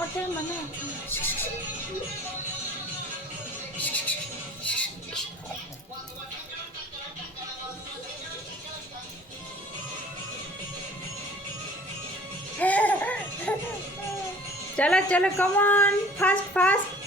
मोठे म्हणा. चला चला कमॉन फास्ट फास्ट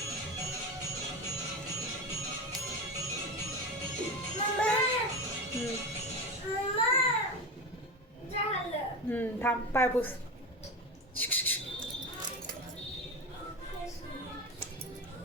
थांब पाय पुस.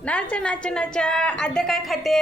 नाच नाच नाच. आद्या काय खाते?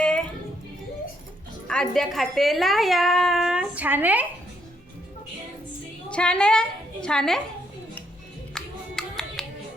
आद्या खाते लाया. छान? आहे छान? आहे छान? आहे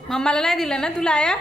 मम्माला नाही दिलं ना तुला आया?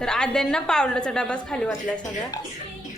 तर आद्यांना पावडरचा डबाच खाली वाटलाय सगळा.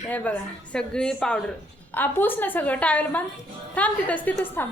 हे बघा सगळी पावडर. आ, पूस ना सगळं टावेल बांध. थांब तिथंच तिथंच थांब.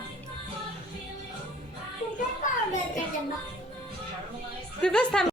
तिथंच थांब.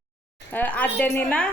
आद्याने ना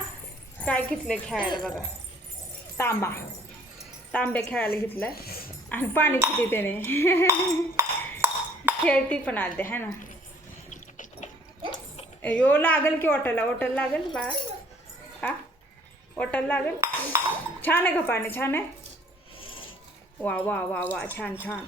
काय घेतलंय खेळायला बघा? तांबा. तांबे खेळायला घेतलं आणि पाणी किती त्याने. खेळती पण आद्या है ना? यो लागल की ओटायला ओटायला लागेल? बा हा? ओटायला लागेल? छान आहे का पाणी? छान आहे? वा वा वा वा. छान छान.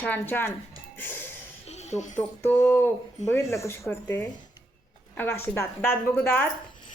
छान छान. टोक टोक टोक. बघितलं कशी करते? अगं असे दात. दात बघू दात.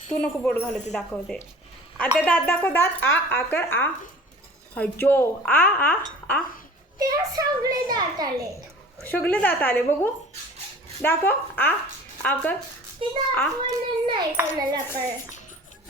तू नको बोट घालू ते दाखवते. आता दात दाखव दात. आ आ कर आ. हयचो आ आ आ. सगळे दात आले. सगळे दात आले बघू. दाखव. आ आ कर. आ?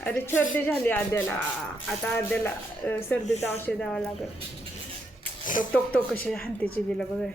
अरे सर्दी झाली आद्याला. आता आद्याला सर्दीचं औषध द्यावं लागेल. टोक टोक टोक कशी हानतीची बिलं बघ.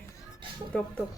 टोक टोक.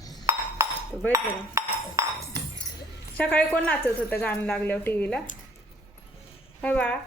बघितलं का सकाळी कोण नाचत होतं गाणं लागल्यावर टी व्हीला होय बाळा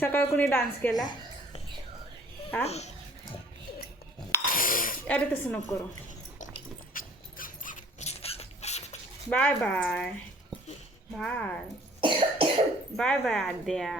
सकाळी कोणी डान्स केला? हा? अरे तसं नको करू. Bye bye. Bye. Bye bye Adya.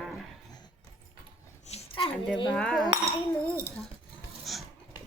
Adya bye.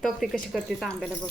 तो ती कशी करते तांब्याला बघ.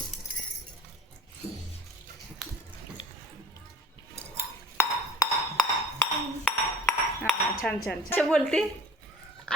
छान छान छान. बोलते.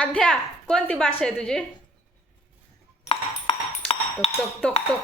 अध्या कोणती भाषा आहे तुझी? टोक टोक टोक टोक.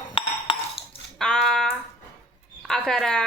आ आकारा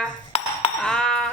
आ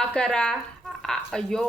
आकारा अयो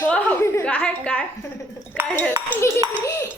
हो काय काय? काय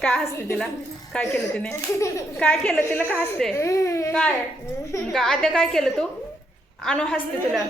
काय हसते तिला? काय केलं तिने? काय केलं? तिला काय हसते? काय? का आद्या काय केलं तू? आणू हसते तुला.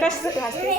कसं हसते?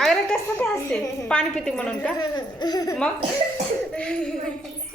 अरे कसं काय हसते? पाणी पिते म्हणून का? मग?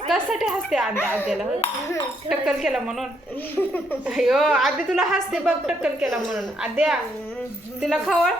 कशासाठी हसते आद्या? आद्याला? टक्कल केला म्हणून? अयो आद्या तुला हसते बघ टक्कल केला म्हणून. आद्या तिला खवळ?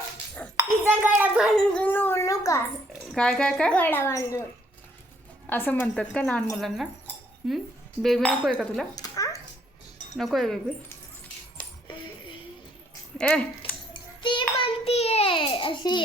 तिचा गळा बांधून ओढलो का? काय काय काय? गळा बांधून. असं म्हणतात का लहान मुलांना? बेबी नको आहे का तुला? नको आहे बेबी ए अशी अशी.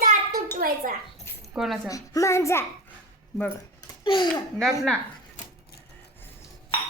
दात तुटवायचा. कोणाचा? माझा. बघ. गप ना.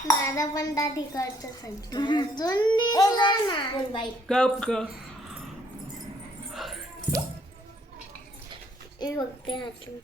माझा पण दात इकडचं अजून दिला ना बाई. गप ग. बघते हातून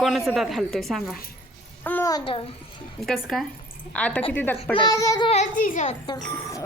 कोणाचा दात हलतोय सांगा. कस काय? आता किती दात पडत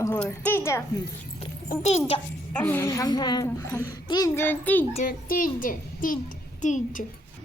होय.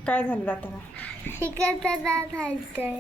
काय झालं दाताला? दात हलतोय.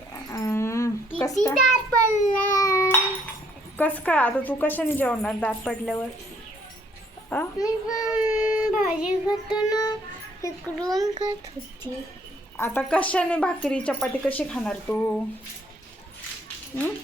किती दात पडला कस काय? आता तू कशाने जेवणार दात पडल्यावर? आ? मी पण भाजी खातो ना इकडून खात होती. आता कशाने भाकरी चपाती कशी खाणार तू? हं?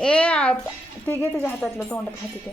ए आप- ते घे तुझ्या हातातलं तोंडात खाते ते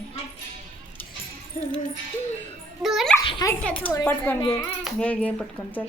दोन हातात थोडं पटकन घे. घे घे पटकन चल.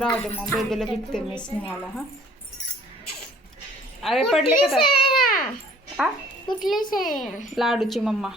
राहू दे मग बेबीला विकते मी स्नेहाला हा. अरे पडले का दात? आ? कुठली शेया लाडूची मम्मा.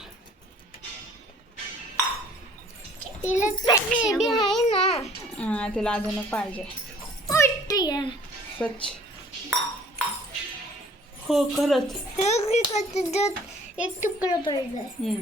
तिला बेबी आहे ना. हा, तिला अजून पाहिजे. स्वच्छ. हो खरंच. एक तुकडा हम्म.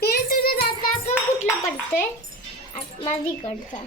तिला तुझं का कुठला पडतंय? माझीकडचा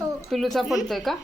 हो. पिलूचा पडतोय का?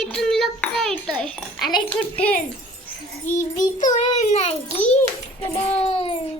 इथून लपता येतोय. अरे कुठे जीबी तो नाही इकडं.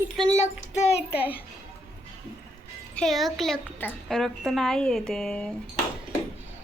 इथून लपता येतोय. हे एक लपता. रक्त नाही आहे ते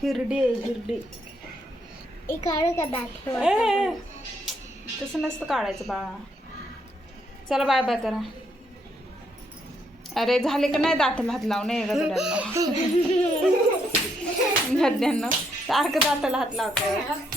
हिरडी आहे हिरडी. एक काढू का दात? ए, तसं नसतं काढायचं बाळा. चला बाय बाय करा. अरे झाले का नाही दाताला हात लावणे गद्यांना सारखं दाताला हात लावतो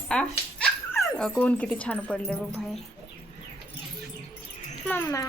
हा? कोण किती छान पडले बघ बाहेर. मम्मा